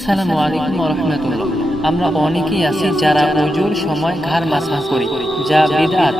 আসসালামু আলাইকুম রহমতুল্লাহ আমরা অনেকেই আছি যারা উজুর সময় ঘাড় মাসা করি, যা বিদাত।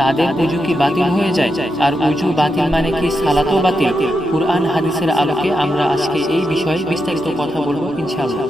তাদের উজু কি বাতিল হয়ে যায়? আর উজু বাতিল মানে কি সালাতও বাতিল? কুরআন হাদিসের আলোকে আমরা আজকে এই বিষয়ে বিস্তারিত কথা বলব ইনশাআল্লাহ।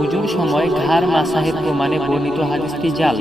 উজুর সময় ঘাড় মাসাহের প্রমাণে বর্ণিত হাদিসটি জাল।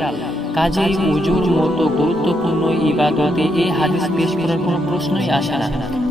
কাজেই উজুর মতো গুরুত্বপূর্ণ ইবাদতে এই হাদিস পেশ করার কোনো প্রশ্নই আসে না।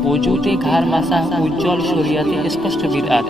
অজুতে ঘাড় মাসা উজ্জ্বল শরিয়াতে স্পষ্ট বিদআত।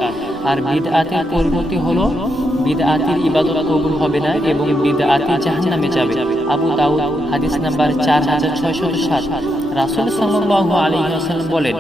আর বিদআতের পরিণতি হলো বিদআতের ইবাদত কবুল হবে না এবং বিদআতি জাহান্নামে যাবে। আবু দাউদ, হাদিস নাম্বার বলেন,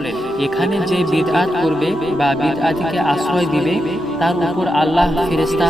এখানে যে বিদআত করবে বা বিদআতিকে আশ্রয় দিবে, তার উপর আল্লাহ, ফেরেশতা,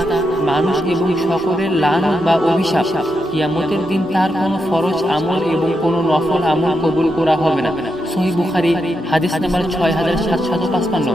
মানুষ এবং সকলের লানত বা অভিশাপ, কিয়ামতের দিন তার কোনো ফরজ আমল এবং কোনো নফল আমল কবুল করা হবে না। সহি বুখারি, হাদিস নাম্বার ছয় হাজার সাতশত পাঁচপান্ন।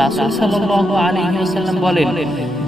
রাসুল বলেন,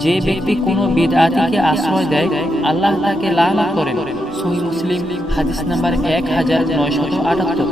যে ব্যক্তি কোনো বিদআতিকে আশ্রয় দেয়, আল্লাহ তাকে লানত করেন। সহি মুসলিম, হাদিস নাম্বার এক হাজার নয়শত আটাত্তর।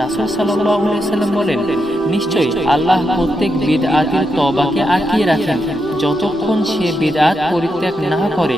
রাসুল সাল্লাম বলেন, নিশ্চয়ই আল্লাহ প্রত্যেক বিদআতির তবাকে আটকিয়ে রাখেন। যতক্ষণ সে বিদআত পরিত্যাগ না করে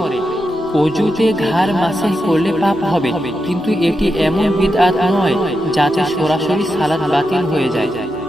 অজুতে ঘাড় মাসে করলে পাপ হবে। কিন্তু এটি এমন বিদআত নয়, যাতে সরাসরি সালাত বাতিল হয়ে যায়।